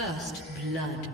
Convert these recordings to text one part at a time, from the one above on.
First blood.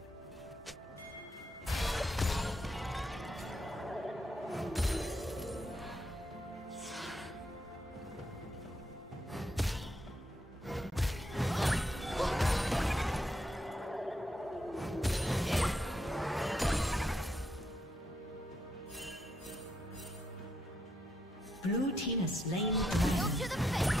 Blue team has slain the dragon. To the face.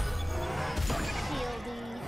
Shielding.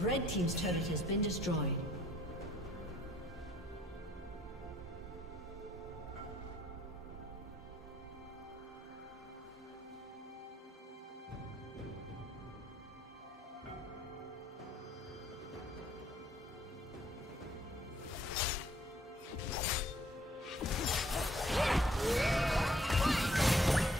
Red team's turret has been destroyed.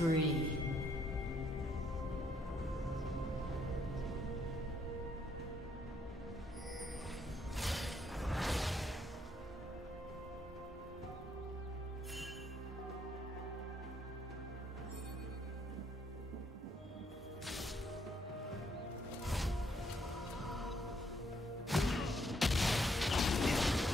Spree.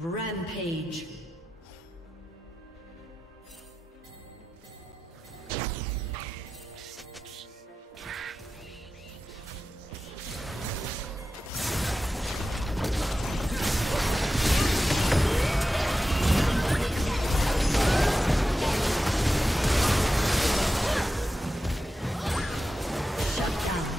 Rampage.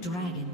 Dragon.